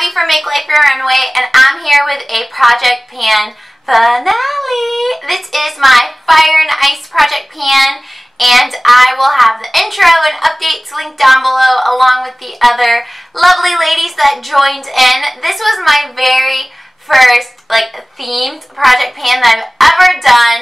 Abby from Make Life Your Runway, and I'm here with a Project Pan finale. This is my Fire and Ice Project Pan, and I will have the intro and updates linked down below, along with the other lovely ladies that joined in. This was my very first, like, themed Project Pan that I've ever done,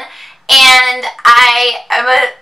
and I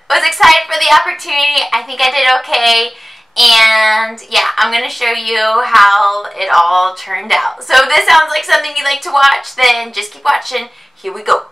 was excited for the opportunity. I think I did okay. And yeah, I'm going to show you how it all turned out. So if this sounds like something you'd like to watch, then just keep watching. Here we go.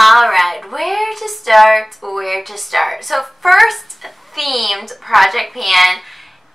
Alright, where to start, where to start. So first, themed project pan.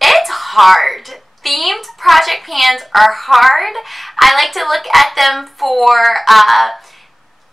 It's hard. Themed project pans are hard. I like to look at them for, uh,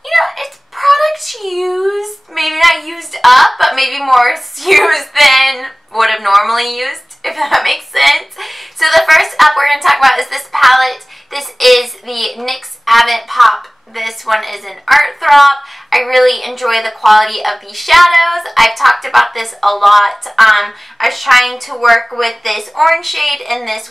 you know, it's products used, maybe not used up, but maybe more used than would have normally used if that makes sense. So the first up we're going to talk about is this palette. This is the NYX Avant Pop. This one is an Art Throb. I really enjoy the quality of these shadows. I've talked about this a lot. Um, I was trying to work with this orange shade and this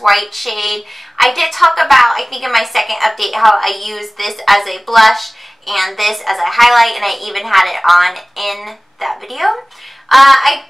white shade. I did talk about, I think in my second update, how I use this as a blush and this as a highlight, and I even had it on in that video. Uh, I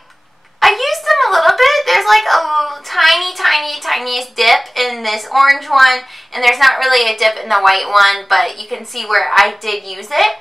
I used them a little bit. There's like a tiny, tiny, tiniest dip in this orange one, and there's not really a dip in the white one, but you can see where I did use it.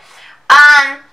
Um,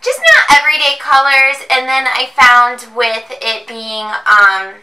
just not everyday colors, and then I found with it being, um,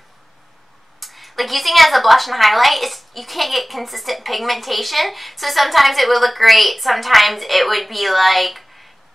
like using it as a blush and highlight, is you can't get consistent pigmentation, so sometimes it would look great, sometimes it would be like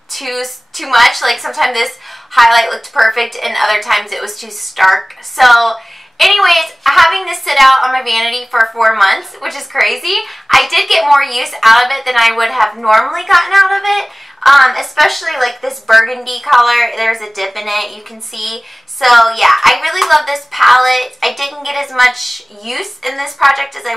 too too much. Like sometimes this highlight looked perfect and other times it was too stark. So anyways, having this sit out on my vanity for four months, which is crazy, I did get more use out of it than I would have normally gotten out of it. Um, especially like this burgundy color, there's a dip in it, you can see. So yeah, I really love this palette. I didn't get as much use in this project as I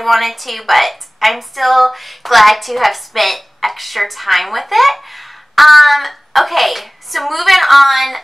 wanted to, but I'm still glad to have spent extra time with it. Um, okay, so moving on.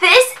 This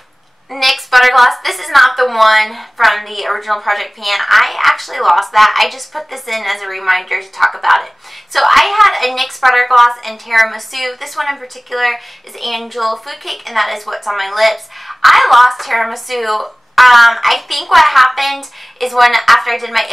NYX Butter Gloss, this is not the one from the original Project Pan. I actually lost that. I just put this in as a reminder to talk about it. So I had a NYX Butter Gloss and Tiramisu. This one in particular is Angel Food Cake, and that is what's on my lips. I lost Tiramisu. Um, I think what happened is when, after I did my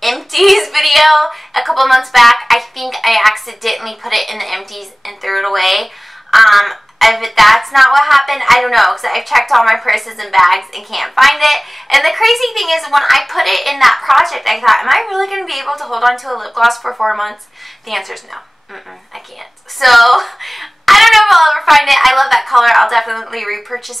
empties video a couple months back. I think I accidentally put it in the empties and threw it away. Um, if that's not what happened, I don't know, because I've checked all my purses and bags and can't find it. And the crazy thing is, when I put it in that project, I thought, am I really going to be able to hold on to a lip gloss for four months? The answer is no. Mm -mm, I can't. So, I don't know if I'll ever find it. I love that color. I'll definitely repurchase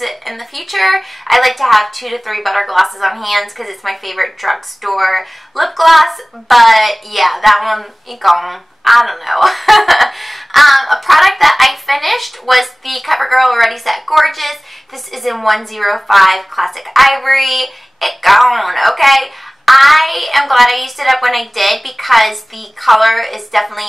it in the future. I like to have two to three butter glosses on hands because it's my favorite drugstore lip gloss. But yeah, that one, gone. I don't know. um, a product that I finished was the CoverGirl Ready Set Gorgeous. This is in 105 Classic Ivory. It gone, okay? I am glad I used it up when I did because the color is definitely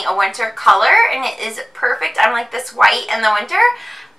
a winter color and it is perfect. I'm like this white in the winter,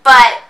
but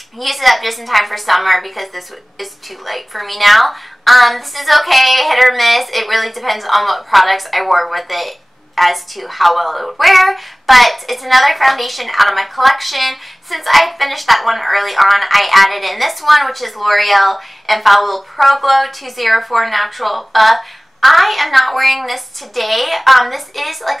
use it up just in time for summer because this is too late for me now. Um, this is okay, hit or miss. It really depends on what products I wore with it as to how well it would wear, but it's another foundation out of my collection. Since I finished that one early on, I added in this one, which is L'Oreal Infallible Pro Glow 204 Natural Buff. I am not wearing this today. Um, this is like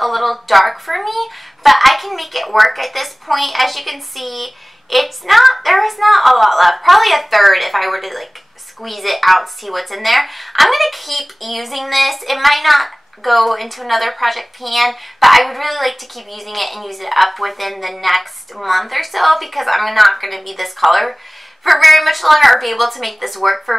a little dark for me, but I can make it work at this point. As you can see, it's not, there is not a lot left. Probably a third if I were to like squeeze it out see what's in there. I'm going to keep using this. It might not go into another project pan, but I would really like to keep using it and use it up within the next month or so because I'm not going to be this color for very much longer or be able to make this work for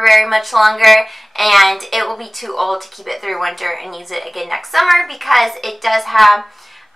very much longer and it will be too old to keep it through winter and use it again next summer because it does have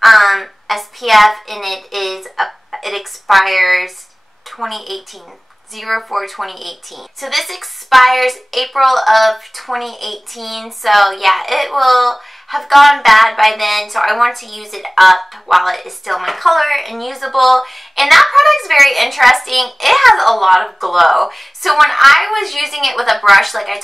um, SPF and it is a, it expires 2018 04 2018 so this expires April of 2018 so yeah it will have gone bad by then, so I want to use it up while it is still my color and usable. And that product is very interesting. It has a lot of glow. So when I was using it with a brush, like I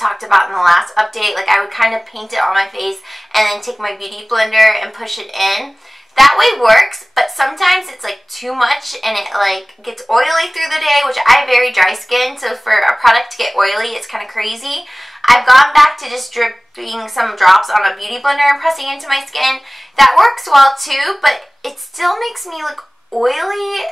talked about in the last update, like I would kind of paint it on my face and then take my beauty blender and push it in. That way works, but sometimes it's like too much and it like gets oily through the day, which I have very dry skin, so for a product to get oily, it's kind of crazy. I've gone back to just dripping some drops on a beauty blender and pressing into my skin. That works well too, but it still makes me look oily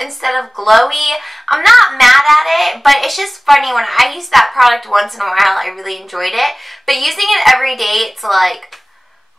instead of glowy. I'm not mad at it, but it's just funny when I use that product once in a while, I really enjoyed it. But using it every day, it's like,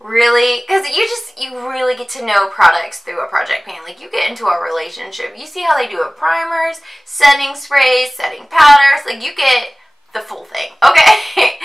really? Because you just you really get to know products through a project pan. Like you get into a relationship. You see how they do it primers setting sprays setting powders. Like you get the full thing. Okay.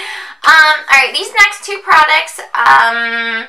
Um all right these next two products um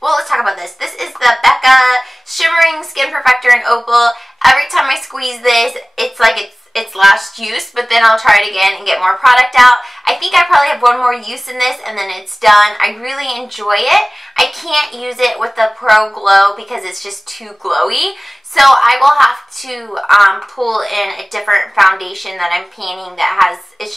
well let's talk about this. This is the becca shimmering skin perfector in opal. Every time i squeeze this it's like it's its last use, but then I'll try it again and get more product out. I think I probably have one more use in this and then it's done. I really enjoy it. I can't use it with the Pro Glow because it's just too glowy. So I will have to um, pull in a different foundation that I'm painting that has, it's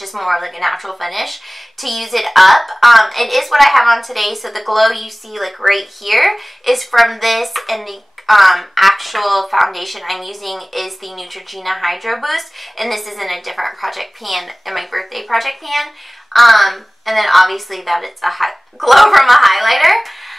just more like a natural finish to use it up. Um, it is what I have on today. So the glow you see like right here is from this and the um, actual foundation I'm using is the Neutrogena Hydro Boost, and this is in a different project pan, in my birthday project pan. Um, and then obviously that it's a glow from a highlighter.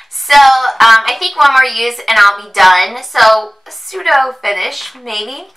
So um, I think one more use and I'll be done. So pseudo finish, maybe.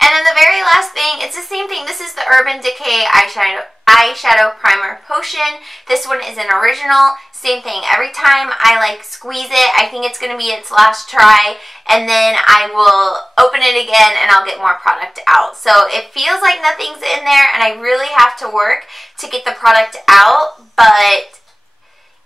And then the very last thing, it's the same thing. This is the Urban Decay eyeshadow, eyeshadow primer potion. This one is an original. Same thing. Every time I like squeeze it, I think it's going to be its last try. And then I will open it again and I'll get more product out. So it feels like nothing's in there and I really have to work to get the product out. But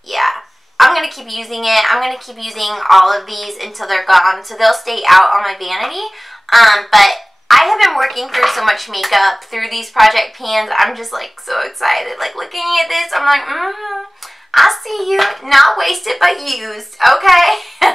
yeah, I'm going to keep using it. I'm going to keep using all of these until they're gone. So they'll stay out on my vanity. Um, but I have been working through so much makeup through these project pans. I'm just like so excited. Like looking at this, I'm like, mm-hmm. I see you. Not wasted, but used. Okay?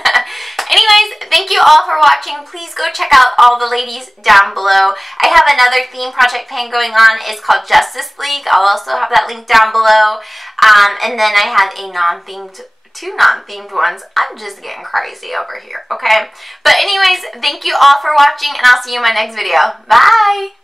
Anyways, thank you all for watching. Please go check out all the ladies down below. I have another theme project pan going on. It's called Justice League. I'll also have that link down below. Um, and then I have a non-themed two non-themed ones. I'm just getting crazy over here, okay? But anyways, thank you all for watching, and I'll see you in my next video. Bye!